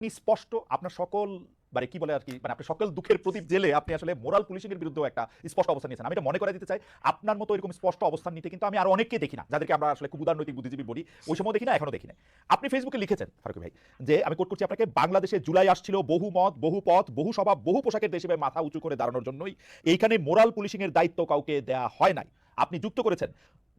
আপনি স্পষ্ট, আপনার সকল মানে কি বলে আর কি মানে আপনার সকল দুঃখের প্রদীপ জেলে আপনি আসলে মোরাল পুলিশিং এর বিরুদ্ধে একটা স্পষ্ট অবস্থান নিয়েছেন। আমি এটা মনে করে দিতে চাই, আপনার মতো এরকম স্পষ্ট অবস্থান নিতে কিন্তু আমি আর অনেককে দেখি না, যাদেরকে আমরা আসলে খুব উদারনৈতিক বুদ্ধিজীবী বলি, ওই সময় দেখি না, এখনও দেখি না। আপনি ফেসবুকে লিখেছেন, ফারুক ভাই, যে আমি কোট করছি, আপনাকে বাংলাদেশে জুলাই আসছিল, বহু মত, বহু পথ, বহু স্বভাব বহু পোশাকের দেশে মাথা উঁচু করে দাঁড়ানোর জন্যই। এইখানে মোরাল পুলিশিং এর দায়িত্ব কাউকে দেয়া হয় নাই। আপনি যুক্ত করেছেন,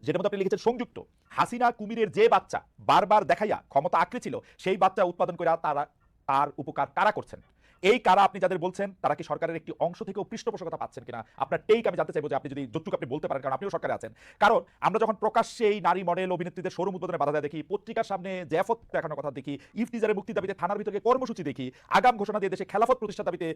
যেটার মধ্যে আপনি লিখেছেন, সংযুক্ত। হাসিনা কুমিরের যে বাচ্চা বারবার দেখাইয়া ক্ষমতা আঁকড়ে ছিল, সেই বাচ্চা উৎপাদন করে তারা তার উপকার কারা করছেন? এই কারা আপনি যাদের বলছেন, তারা কি সরকারের একটি অংশ থেকেও পৃষ্ঠপোষকতা পাচ্ছেন কিনা? আপনার টেক আমি জানতে চাইব যে আপনি যদি যতটুকু আপনি বলতে পারেন, কারণ আপনিও সরকারে আছেন। কারণ আমরা যখন প্রকাশ্যে এই নারী মডেল অভিনেত্রীদের শোরুম উদ্বোধনে বাধা দেখি পত্রিকার সামনে জ্যাফত দেখানোর কথা দেখি, ইফতিজারের মুক্তি দাবিতে থানার ভিতরে কর্মসূচি দেখি, আগাম ঘোষণা দিয়ে দেশে খেলাফত প্রতিষ্ঠা দাবিতে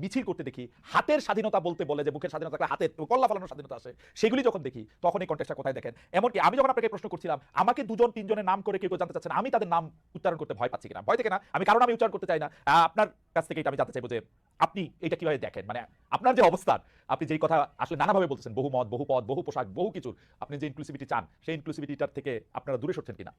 মিছিল করতে দেখি, হাতের স্বাধীনতা বলতে বলে যে বুকের স্বাধীনতা হাতের কল্লা ফালানোর স্বাধীনতা আসে, সেগুলি যখন দেখি, তখন এই কন্টেক্সটা কোথায় দেখেন? এমনকি আমি যখন আপনাকে প্রশ্ন করছিলাম, আমাকে দুজন, তিনজনের নাম করে কেউ কেউ জানতে চাচ্ছেন আমি তাদের নাম উচ্চারণ করতে ভয় পাচ্ছি কিনা? ভয় থেকে না? আমি কারণ আমি উচ্চারণ করতে চাই না। আপনার কাছ থেকে এটা আমি জানতে চাইব যে আপনি এটা কীভাবে দেখেন? মানে আপনার যে অবস্থান আপনি যেই কথা আসলে নানাভাবে বলতেছেন বহু মত বহু পদ বহু পোশাক বহু কিছুর আপনি যে ইনক্লুসিভিটি চান সেই ইনক্লুসিভিটিটার থেকে আপনারা দূরে সরছেন কিনা?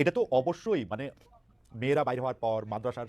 এটা তো অবশ্যই মানে মেয়েরা বাইরে হওয়ার পর মাদ্রাসার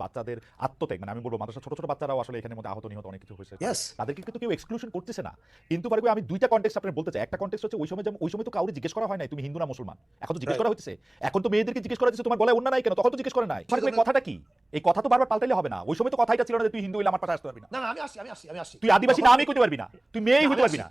বাচ্চাদের আত্মত্যাগ মানে আমি বলব মাদ্রাসার ছোট ছোট বাচ্চারাও আসলে এখানে মধ্যে আহত নিহত অনেক কিছু হয়েছে। তাদেরকে কিন্তু কেউ এক্সক্লুশন করতেছে না। কিন্তু পারবে আমি দুইটা কন্টেক্সট আপনার বলতে চাই। একটা কন্টেক্সট হচ্ছে ওই সময় যেমন ওই সময় তো কাউকে জিজ্ঞেস করা হয় নাই তুমি হিন্দু না মুসলমান? এখন তো জিজ্ঞেস করা হচ্ছে এখন তো মেয়েদেরকে জিজ্ঞেস করা হচ্ছে তোমার গলায় অন্য নাই কেন? তখন তো জিজ্ঞেস করে নাই। কথাটা কি? এই কথা তো বারবার পাল্টাইলে হবে না। ওই সময় তো কথাইটা ছিল না যে তুই হিন্দু হইলে আমার পাশে আসতে পারবি না। আমি আসছি আমি আসছি আমি আসছি। তুই আদিবাসী না আমি কইতে পারবি না। তুই মেয়েই হইতে পারবি না।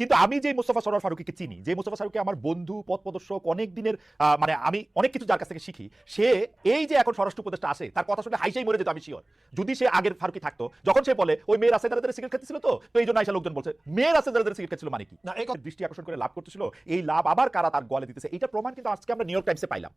কিন্তু আমি যে মোস্তফা সরোয়ার ফারুকিকে চিনি যে মোস্তফা ফারুককে আমার বন্ধু পথ প্রদর্শক অনেক দিনের মানে আমি অনেক কিছু যার কাছ থেকে শিখি সে এই যে এখন স্বরাষ্ট্র উপদেষ্টা আসে তার কথা শুনে হাইসাই মরে যেত আমি শিওর যদি সে আগের ফারুকি থাকতো যখন সে বলে ওই মেয়ের রাস্তায় দাঁড়িয়ে সিগারেট খেতেছিল তো? তো এই জন্য আইসা লোকজন বলছে মেয়ের রাস্তায় দাঁড়িয়ে সিগারেট খেতেছিল মানে কি? না এই দৃষ্টি আকর্ষণ করে লাভ করতেছিল এই লাভ আবার কারা তার গলে দিতেছে এটা প্রমাণ কিন্তু আজকে আমরা নিউ ইয়র্ক টাইমসে পাইলাম।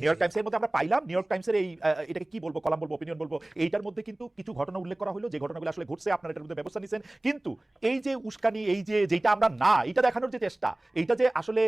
নিউ ইয়র্ক টাইমসের মধ্যে আমরা পাইলাম। নিউ ইয়র্ক টাইমসের এই এটাকে কি বলব কলাম বলব অপিনিয়ন বলব এইটার মধ্যে কিন্তু কিছু ঘটনা উল্লেখ করা হলো যে ঘটনাগুলো আসলে ঘটছে আপনারা এটার মধ্যে ব্যবস্থা নিছেন। কিন্তু এই যে উস্কানি এই যে যেটা আমরা না এটা দেখানোর যে চেষ্টা এইটা যে আসলে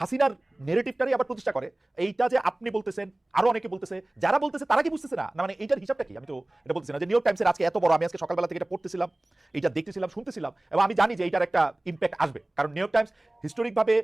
হাসিনার নেগেটিভটারই আবার প্রতিষ্ঠা করে এইটা যে আপনি বলতেছেন আরও অনেকে বলতেছে যারা বলতেছে তারা কি বুঝতেছে না? না মানে এইটার হিসাবটা কি? আমি তো এটা বলতেছি না যে নিউ ইয়র্ক টাইমসের আজকে এত বড় আমি আজকে সকালবেলা থেকে এটা পড়তেছিলাম এটা দেখতেছিলাম শুনতেছিলাম এবং আমি জানি যে এইটার একটা ইম্প্যাক্ট আসবে। কারণ নিউ ইয়র্ক টাইমস হিস্টোরিকভাবে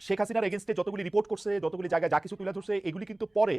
শেখ হাসিনার এগেনস্টে যতগুলি রিপোর্ট করছে যতগুলি জায়গায় যা কিছু তুলে ধরছে এগুলি কিন্তু পরে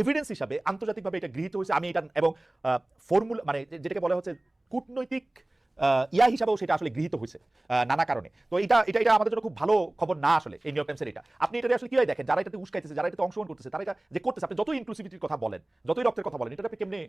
এভিডেন্স হিসাবে আন্তর্জাতিকভাবে এটা গৃহীত হয়েছে। আমি এটা এবং ফর্মুলা মানে যেটাকে বলা হচ্ছে কূটনৈতিক ইয়া হিসাবেও সেটা আসলে গৃহীত হয়েছে নানা কারণে। তো এটা এটা এটা আমাদের জন্য খুব ভালো খবর না আসলে এই নিউ টাইমসের এটা। আপনি এটা আসলে কীভাবে দেখেন? যারা এটাতে উস্কাইতেছে যারা এটাতে অংশগ্রহণ করতেছে তারা এটা যে করতেছে আপনি যতই ইনক্লুসিভিটির কথা বলেন যতই রক্তের কথা বলেন এটা আপনি কেমনে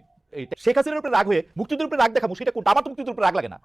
শেখ হাসিনার উপরে রাগ হয়ে মুক্তিযুদ্ধের উপরে রাগ দেখাবো সেটা কোনটা আমার তো মুক্তিযুদ্ধের উপরে রাগ লাগে না।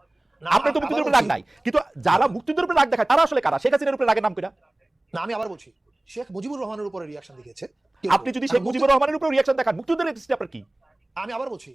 না, আপনার তো আবার মুক্তিযুদ্ধের উপরে রাগ নাই। কিন্তু যারা মুক্তিযুদ্ধের উপরে রাগ দেখায় তারা আসলে কারা? শেখ হাসিনার উপরে রাগের নাম কিনা না আমি আবার বলছি শেখ মুজিবুর রহমানের উপরে রিয়াকশন দেখিয়েছে। আপনি যদি শেখ মুজিবুর রহমানের উপরে রিয়াকশন দেখান মুক্তিযুদ্ধের এক্সিস্টে আপনার কি? আমি আবার বলছি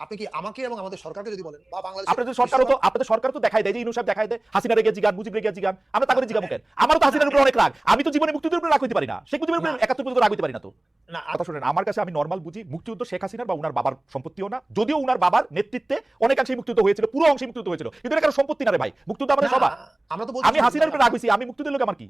আপনি কি আমাকে এবং আমাদের সরকারকে যদি বলেন বা বাংলাদেশ আপনাদের সরকারও তো আপনাদের সরকার তো দেখাই দেয় যে ইনু সাহেব দেখাই দেয় হাসিনা রেগে জিগান মুজিব রেগে জিগান আমরা তাকে জিগাবো কেন? আমারও তো হাসিনার উপরে অনেক রাগ। আমি তো জীবনে মুক্তিযুদ্ধের উপরে রাগ হইতে পারি না। শেখ মুজিবের উপরে। একাত্তর পর্যন্ত রাগ হইতে পারি না তো। না কথা শুনেন আমার কাছে আমি নর্মাল বুঝি মুক্তিযুদ্ধ শেখ হাসিনার বা উনার বাবার সম্পত্তিও না। যদিও উনার বাবার নেতৃত্বে অনেকাংশে মুক্তিযুদ্ধ হয়েছিল পুরো অংশে মুক্তিযুদ্ধ হয়েছিল। কিন্তু এটা কারও সম্পত্তি না রে ভাই। মুক্তিযুদ্ধ আমাদের সবার। আমরা তো আমি হাসিনার উপরে রাগ হইছি আমি মুক্তিযুদ্ধের লোক আমার কি?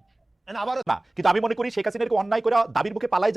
কিন্তু আমি মনে করি শেখ হাসিনাকে অন্যায় করে দাবির মুখে পালাই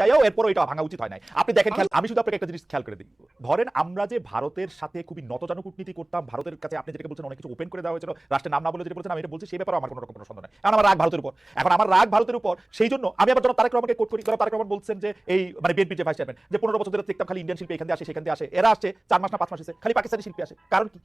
এটা ভাঙা উচিত হয় নাই। আপনি দেখেন আমি শুধু আপনাকে একটা জিনিস খেয়াল করে দিই। ধরেন আমরা যে ভারতের সাথে খুবই কূটনীতি করতাম, ভারতের কাছে আপনি যেটা বলছেন, অনেক কিছু ওপেন করে দেওয়া হয়েছিল, রাষ্ট্রের নাম না বলে যেটা বলছেন, আমি এটা বলছি ব্যাপারে আমার কোনো রকম কোনো সন্দেহ নাই। এখন আমার রাগ ভারতের উপর। এখন আমার রাগ ভারতের উপর, সেই জন্য আমি আবার যখন তারেক রহমানকে কোট করি, তারেক রহমান বলছেন যে এই মানে বিএনপি যে ভাইস চেয়ারম্যান যে পনেরো বছর ধরে দেখতাম খালি ইন্ডিয়ান শিল্পী আসে, সেখান দিয়ে আসে, এরা আসছে, চার মাস না পাঁচ মাস এসে, খালি পাকিস্তানি শিল্পী আসে। কারণ কি?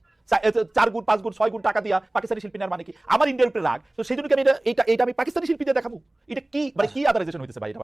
চার গুণ, পাঁচ গুণ, ছয় গুণ টাকা দিয়া পাকিস্তানি শিল্পী নেওয়ার মানে কি? আমার ইন্ডিয়ার উপরে রাগ। তো সেই জন্য আমি এটা এটা আমি পাকিস্তানি শিল্পী দিয়ে দেখাবো? এটা কি মানে কি আদারাইজেশন হইতেছে ভাই